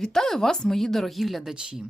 Вітаю вас, мої дорогі глядачі!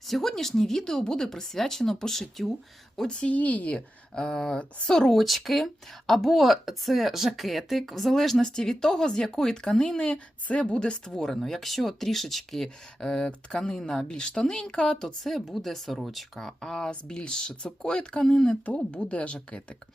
Сьогоднішнє відео буде присвячено пошиттю оцієї е, сорочки, або це жакетик, в залежності від того, з якої тканини це буде створено. Якщо трішечки е, тканина більш тоненька, то це буде сорочка, а з більш цупкої тканини, то буде жакетик.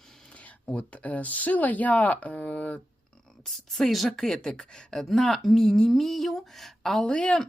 От, е, зшила я е, цей жакетик е, на міні-мію, але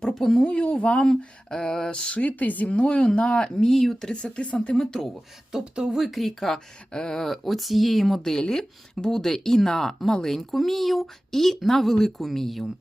пропоную вам е, шити зі мною на мію 30 сантиметрову. Тобто викрійка е, оцієї моделі буде і на маленьку мію, і на велику мію.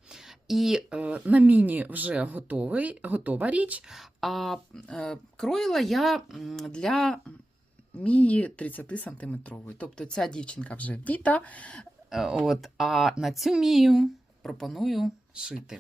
І на міні вже готовий, готова річ, а кроїла я для мії 30 сантиметрової. Тобто ця дівчинка вже вдіта, от, а на цю мію пропоную шити.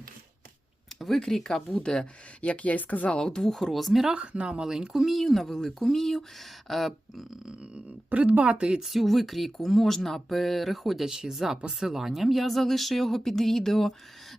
Викрійка буде, як я і сказала, у двох розмірах: на маленьку мію, на велику мію. Е, Придбати цю викрійку можна, переходячи за посиланням, я залишу його під відео.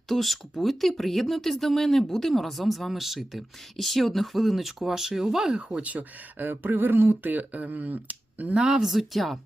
Тож купуйте, приєднуйтесь до мене, будемо разом з вами шити. І ще одну хвилиночку вашої уваги хочу е, привернути ем, на взуття.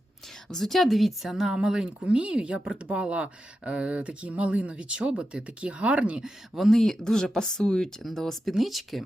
Взуття, дивіться, на маленьку мію я придбала е, такі малинові чоботи, такі гарні, вони дуже пасують до спіднички.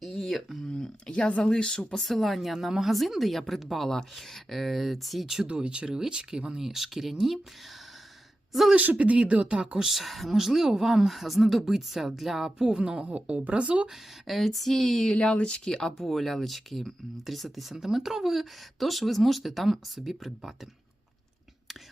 І я залишу посилання на магазин, де я придбала е, ці чудові черевички, вони шкіряні. Залишу під відео також, можливо, вам знадобиться для повного образу е, цієї лялечки або лялечки 30 сантиметрової, тож ви зможете там собі придбати.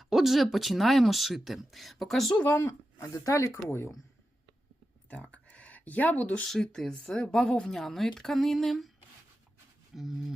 Отже, починаємо шити. Покажу вам деталі крою. Так. Я буду шити з бавовняної тканини.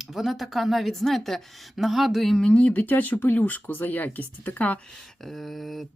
Вона така, навіть, знаєте, нагадує мені дитячу пелюшку за якістю. Така е,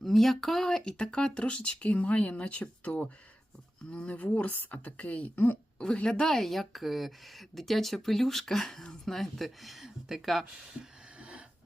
м'яка і така трошечки має, начебто, ну, не ворс, а такий. ну, Виглядає як е, дитяча пелюшка, знаєте, така.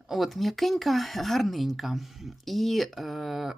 От, м'якенька, гарненька. І е,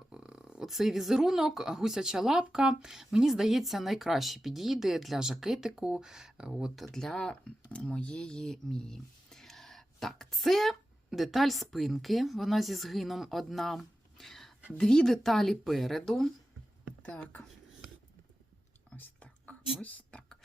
цей візерунок, гусяча лапка, мені здається, найкраще підійде для жакетику, от, для моєї мії. Так, це деталь спинки, вона зі згином одна. Дві деталі переду. Так. Ось так. Ось так.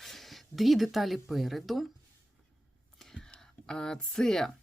Дві деталі переду. Е, Це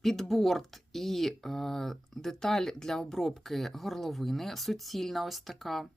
підборд і е, деталь для обробки горловини, суцільна ось така.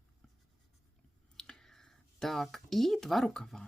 Так, і два рукава.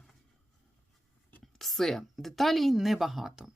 Все, деталей небагато.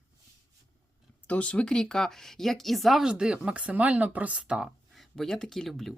Тож викрійка, як і завжди, максимально проста, бо я такі люблю.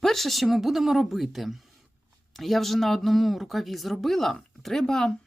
Перше, що ми будемо робити, я вже на одному рукаві зробила, треба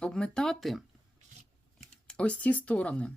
обметати ось ці сторони.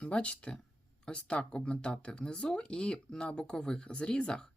Бачите? Ось так обметати внизу і на бокових зрізах.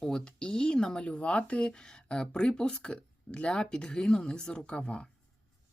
От, І намалювати е, припуск для підгину низу рукава.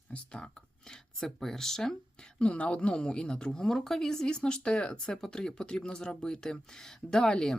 Ось так. Це перше. Ну, На одному і на другому рукаві, звісно ж, це потрібно зробити. Далі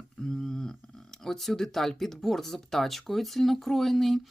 оцю деталь підборд з обтачкою цільнокроєний.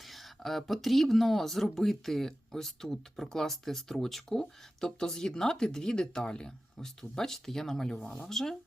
Е, Потрібно зробити ось тут, прокласти строчку, тобто з'єднати дві деталі. Ось тут, бачите, я намалювала вже.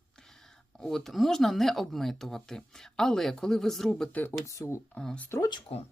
От, Можна не обметувати. Але коли ви зробите оцю е, строчку,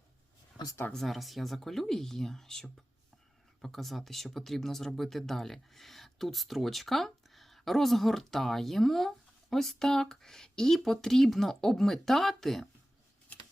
ось так, зараз я заколю її, щоб показати, що потрібно зробити далі. Тут строчка, розгортаємо ось так, і потрібно обметати,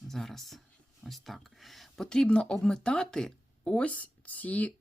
зараз, ось так, потрібно обметати ось ці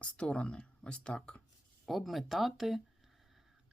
сторони. Ось так. Обметати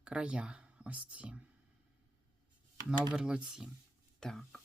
края ось ці на оверлоці. Так.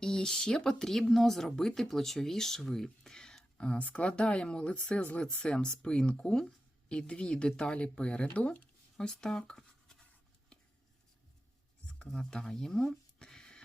І ще потрібно зробити плечові шви. Е, Складаємо лице з лицем спинку і дві деталі переду. Ось так. Складаємо,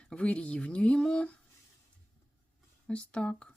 вирівнюємо. Ось так.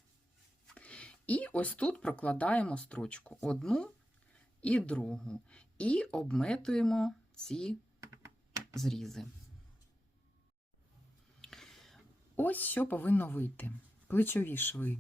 І ось тут прокладаємо строчку одну і другу. І обметуємо ці зрізи. Ось що повинно вийти. плечові шви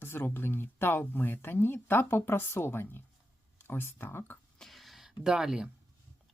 зроблені та обметані, та попрасовані. Ось так. Далі,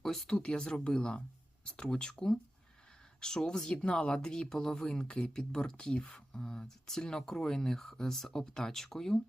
ось тут я зробила строчку, шов, з'єднала дві половинки підборків е, цільнокроєних з обтачкою,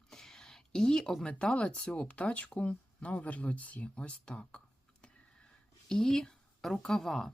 і обметала цю обтачку на оверлоці. Ось так. І рукава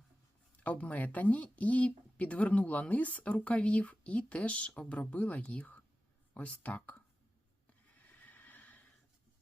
обметані, і підвернула низ рукавів, і теж обробила їх ось так.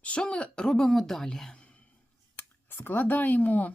Що ми робимо далі? Складаємо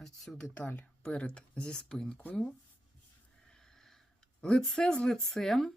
ось цю деталь перед зі спинкою, лице з лицем,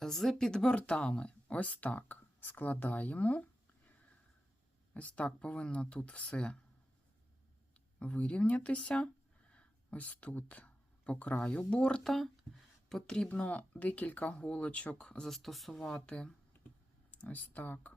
з підбортами. Ось так складаємо. Ось так повинно тут все вирівнятися. Ось тут по краю борта потрібно декілька голочок застосувати. Ось так.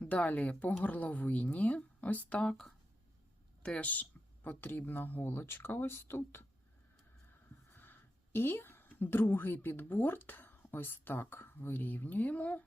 Далі по горловині, ось так. Теж потрібна голочка ось тут. І другий підборт, ось так вирівнюємо.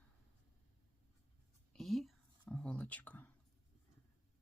І голочка.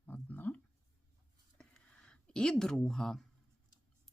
Одна. І друга.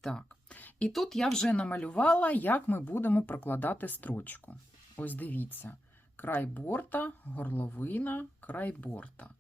Так. І тут я вже намалювала, як ми будемо прокладати строчку. Ось дивіться, край борта, горловина, край борта.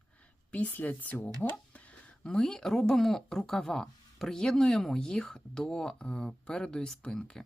Після цього ми робимо рукава, приєднуємо їх до е, переду і спинки.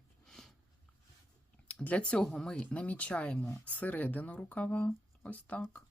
Для цього ми намічаємо середину рукава, ось так.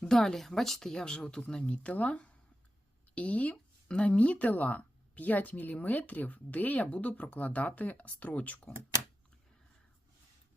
Далі, бачите, я вже отут намітила. І намітила 5 мм, де я буду прокладати строчку.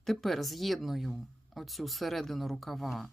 Тепер з'єдную оцю середину рукава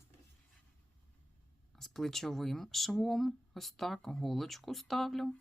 з плечовим швом. Ось так, голочку ставлю.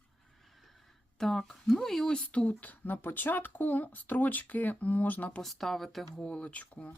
Так, ну і ось тут на початку строчки можна поставити голочку.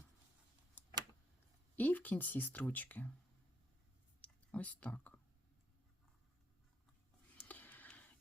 І в кінці строчки. Ось так.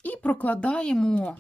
І прокладаємо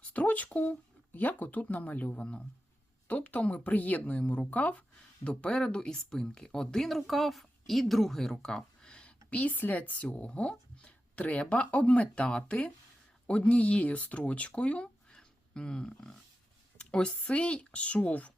строчку, як отут намальовано. Тобто ми приєднуємо рукав до переду і спинки. Один рукав і другий рукав. Після цього треба обметати однією строчкою ось цей шов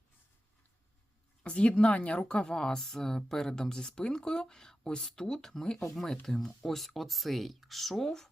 з'єднання рукава з передом зі спинкою. Ось тут ми обметуємо ось оцей шов.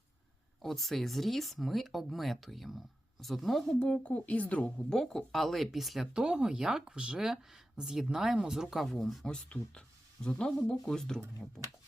Оцей зріз ми обметуємо з одного боку і з другого боку, але після того, як вже з'єднаємо з рукавом. Ось тут. З одного боку і з другого боку.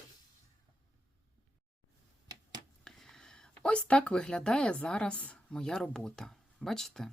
Ось так виглядає зараз моя робота. Бачите?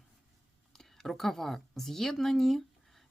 Рукава з'єднані,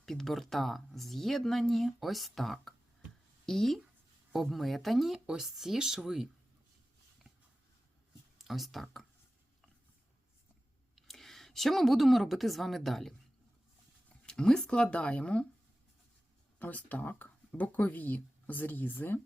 підборта з'єднані, ось так. І обметані ось ці шви. Ось так. Що ми будемо робити з вами далі? Ми складаємо ось так бокові зрізи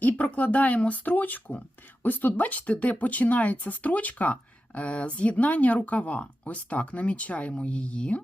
і прокладаємо строчку. Ось тут, бачите, де починається строчка е, з'єднання рукава. Ось так, намічаємо її.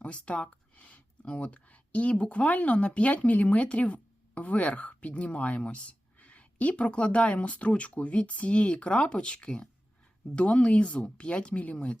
Ось так. От. І буквально на 5 мм вверх піднімаємось. І прокладаємо строчку від цієї крапочки до низу 5 мм.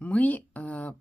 Ми е,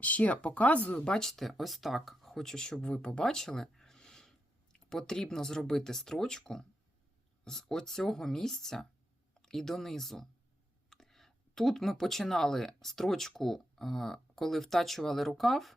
ще показую, бачите, ось так. Хочу, щоб ви побачили. Потрібно зробити строчку з оцього місця і донизу. Тут ми починали строчку, е, коли втачували рукав.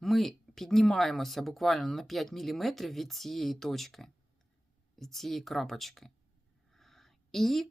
Ми піднімаємося буквально на 5 мм від цієї точки цієї крапочки. І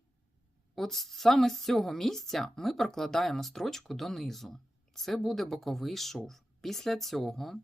от саме з цього місця ми прокладаємо строчку донизу. Це буде боковий шов. Після цього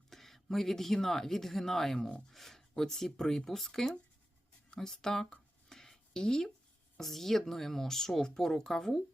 ми відгина... відгинаємо оці припуски, ось так, і з'єднуємо шов по рукаву,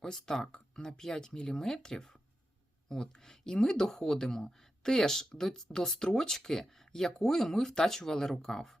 ось так, на 5 мм. От. І ми доходимо теж до, до строчки, якою ми втачували рукав.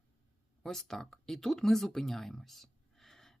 Ось так. І тут ми зупиняємось.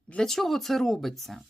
Для чого це робиться?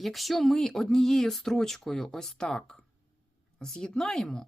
якщо ми однією строчкою ось так з'єднаємо,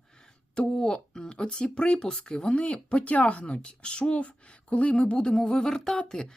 то оці припуски вони потягнуть шов, коли ми будемо вивертати,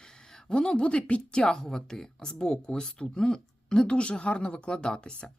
воно буде підтягувати з боку, ось тут. Ну, не дуже гарно викладатися.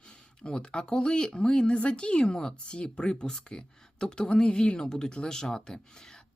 От. А коли ми не задіємо ці припуски, тобто вони вільно будуть лежати,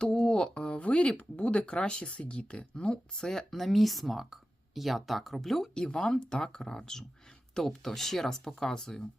то е, виріб буде краще сидіти. Ну, це на мій смак. Я так роблю і вам так раджу. Тобто, ще раз показую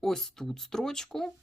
ось тут строчку,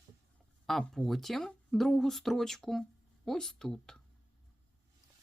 а потім другу строчку ось тут.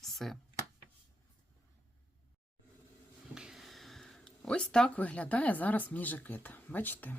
Все. Ось так виглядає зараз мій жакет. Бачите?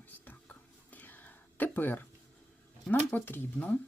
Ось так. Тепер нам потрібно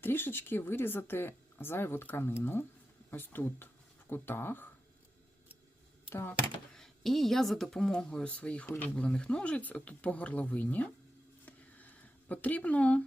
трішечки вирізати зайву тканину. Ось тут в кутах. Так. І я за допомогою своїх улюблених ножиць, отут по горловині, потрібно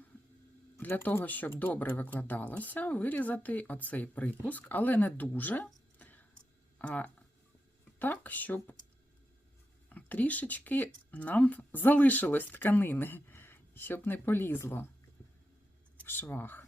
для того, щоб добре викладалося, вирізати оцей припуск, але не дуже, а так, щоб трішечки нам залишилось тканини, щоб не полізло швах.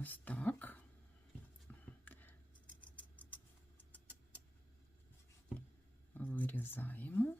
Ось так. Вирізаємо.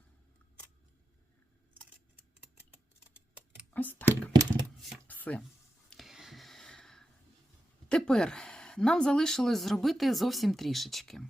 Ось так. Все. Тепер нам залишилось зробити зовсім трішечки.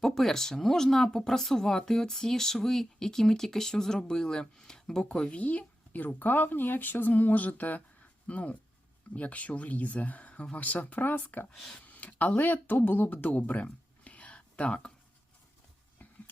По-перше, можна попрасувати оці шви, які ми тільки що зробили, бокові і рукавні, якщо зможете. Ну, якщо влізе ваша праска. Але то було б добре. Так.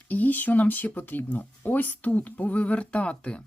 І що нам ще потрібно? Ось тут повивертати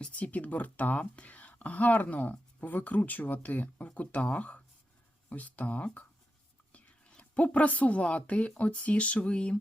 ось ці підборта, гарно повикручувати в кутах, ось так. Попрасувати оці шви.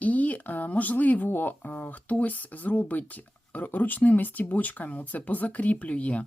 І, е, можливо, е, хтось зробить ручними стібочками, це позакріплює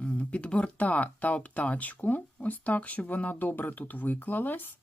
м, підборта та обтачку, ось так, щоб вона добре тут виклалась,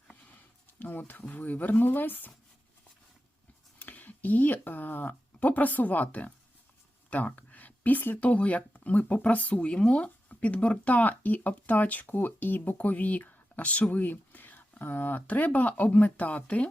от, вивернулась. І е, попрасувати. Так, після того, як ми попрасуємо підборта і обтачку, і бокові шви, е, треба обметати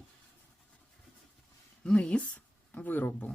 низ виробу.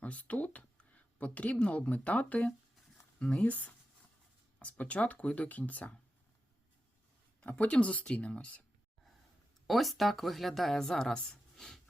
Ось тут потрібно обметати низ спочатку і до кінця. А потім зустрінемось. Ось так виглядає зараз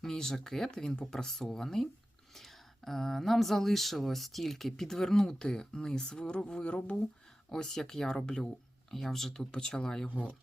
мій жакет, він попрасований. Е, Нам залишилось тільки підвернути низ виробу. Ось як я роблю, я вже тут почала його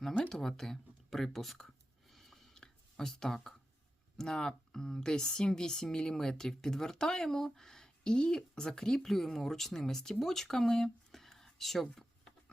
наметувати, припуск. Ось так. На десь 7-8 мм підвертаємо і закріплюємо ручними стібочками, щоб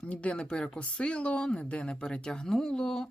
ніде не перекосило, ніде не перетягнуло.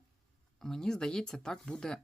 Мені здається, так буде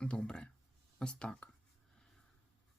добре. Ось так.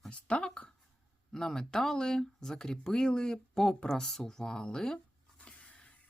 Ось так. Наметали, закріпили, попрасували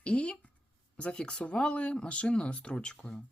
і зафіксували машинною строчкою.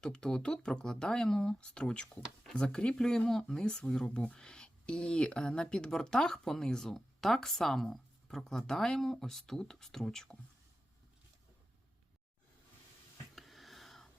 Тобто, отут прокладаємо строчку, закріплюємо низ виробу. І е, на підбортах по низу так само прокладаємо ось тут строчку.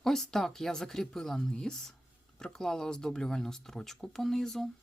Ось так я закріпила низ, проклала оздоблювальну строчку по низу.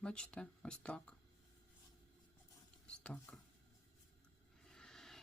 Бачите, ось так. Ось так.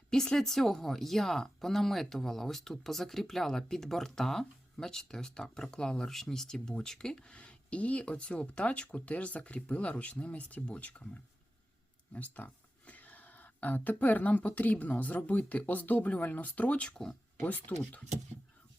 Після цього я понаметувала, ось тут позакріпляла під борта. Бачите, ось так, проклала ручні стібочки. І оцю обтачку теж закріпила ручними стібочками. Ось так. Е, Тепер нам потрібно зробити оздоблювальну строчку ось тут,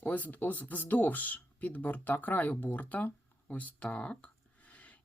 ось, ось вздовж під борта, краю борта, ось так.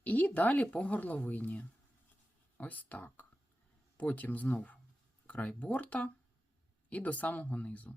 І далі по горловині. Ось так. Потім знов край борта і до самого низу.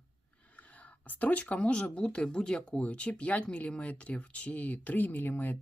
Строчка може бути будь-якою, чи 5 мм, чи 3 мм,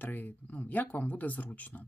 ну, як вам буде зручно.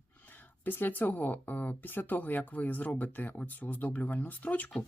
Після цього, е, після того, як ви зробите оцю оздоблювальну строчку,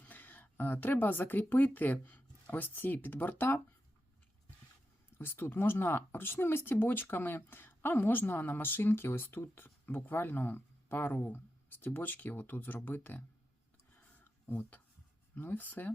е, треба закріпити ось ці підборта. Ось тут можна ручними стібочками, А можна на машинці ось тут буквально пару стібочків отут зробити. От. Ну і все.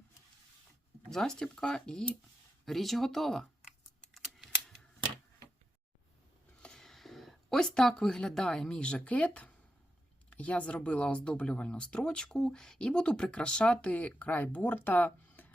Застібка і річ готова. Ось так виглядає мій жакет. Я зробила оздоблювальну строчку і буду прикрашати край борта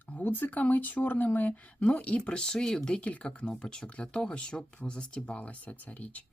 гудзиками чорними. Ну і пришию декілька кнопочок для того, щоб застібалася ця річ.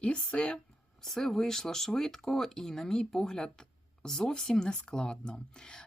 І все, все вийшло швидко і, на мій погляд, зовсім не складно.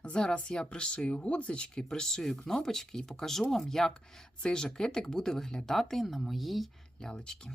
Зараз я пришию гудзички, пришию кнопочки і покажу вам, як цей жакетик буде виглядати на моїй лялечці.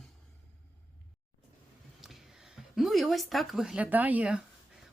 Ну і ось так виглядає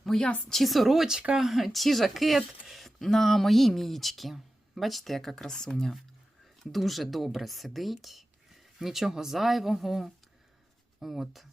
моя чи сорочка, чи жакет на моїй мієчці. Бачите, яка красуня. Дуже добре сидить, нічого зайвого. От.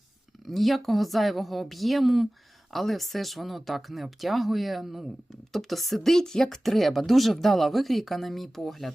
Ніякого зайвого об'єму, але все ж воно так не обтягує. Ну, тобто сидить як треба. Дуже вдала викрійка, на мій погляд.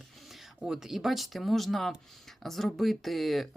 От, і бачите, можна зробити е,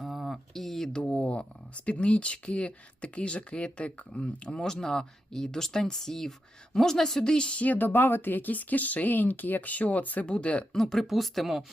і до спіднички такий жакетик, можна і до штанців. Можна сюди ще додати якісь кишеньки, якщо це буде, ну, припустимо,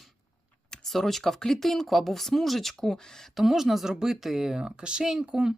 сорочка в клітинку або в смужечку, то можна зробити кишеньку.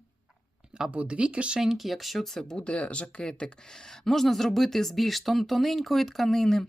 Або дві кишеньки, якщо це буде жакетик. Можна зробити з більш тоненької тканини,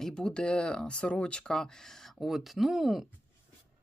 і буде сорочка. От, ну,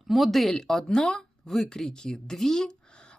модель одна, викрійки дві,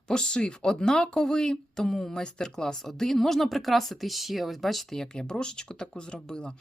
пошив однаковий, тому майстер-клас один. Можна прикрасити ще, ось бачите, як я брошечку таку зробила.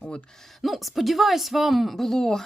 От. Ну, сподіваюсь, вам було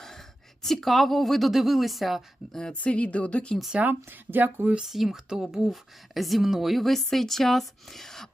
цікаво. Ви додивилися е, це відео до кінця. Дякую всім, хто був зі мною весь цей час.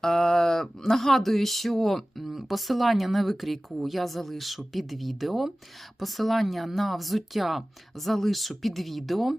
Е, Нагадую, що посилання на викрійку я залишу під відео. Посилання на взуття залишу під відео.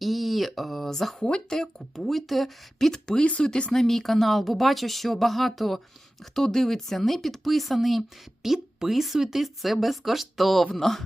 І е, заходьте, купуйте, підписуйтесь на мій канал, бо бачу, що багато хто дивиться не підписаний. Підписуйтесь, це безкоштовно.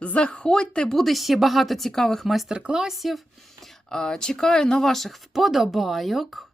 Заходьте, буде ще багато цікавих майстер-класів. Чекаю на ваших вподобайок.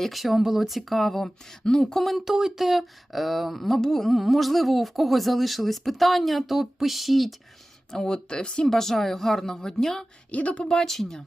Якщо вам було цікаво, ну коментуйте. е, можливо, в когось залишились питання, то пишіть. От, всім бажаю гарного дня і до побачення!